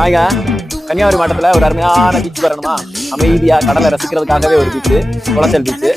ஹாய்ங்க. கன்னியாகுமரி மாவட்டத்தில் ஒரு அருமையான பீச் வரணுமா? அமைதியாக கடலை ரசிக்கிறதுக்காகவே ஒரு பீச்சு குளச்சல் பீச்சு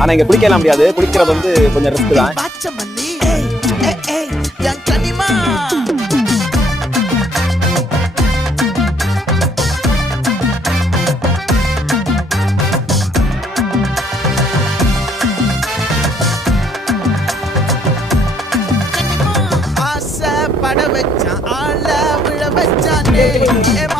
ஆனால் இங்கே குளிக்கலாம் முடியாது. குளிக்கிறது வந்து கொஞ்சம் ரிஸ்க் தான்.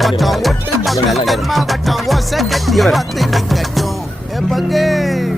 வட்டம் ஒட்டு மக்கள் பக்கம் வட்டம் ஓசை கட்டி வந்து நிக்கட்டும் ஏ